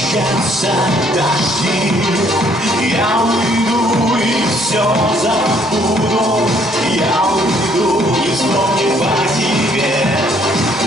кончатся дожди. Я уйду и все забуду. Я уйду, не вспомнив о тебе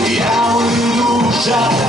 Я уйду, жаль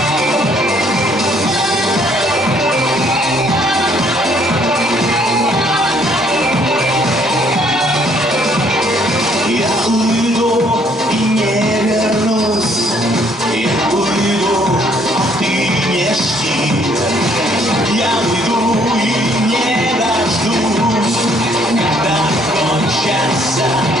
Yeah.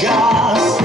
час.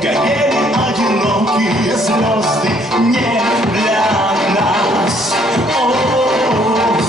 Горели одинокие звезды не для нас. О -о -о,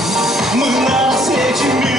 Мы на свете мира.